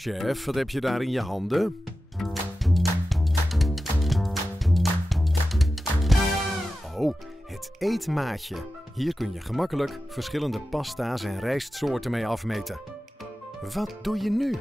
Chef, wat heb je daar in je handen? Oh, het eetmaatje. Hier kun je gemakkelijk verschillende pasta's en rijstsoorten mee afmeten. Wat doe je nu?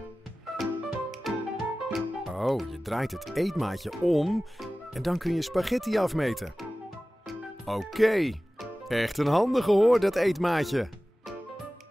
Oh, je draait het eetmaatje om en dan kun je spaghetti afmeten. Oké, echt een handige hoor, dat eetmaatje.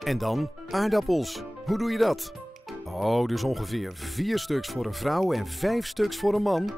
En dan aardappels. Hoe doe je dat? Oh, dus ongeveer vier stuks voor een vrouw en vijf stuks voor een man.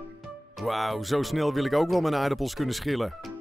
Wauw, zo snel wil ik ook wel mijn aardappels kunnen schillen.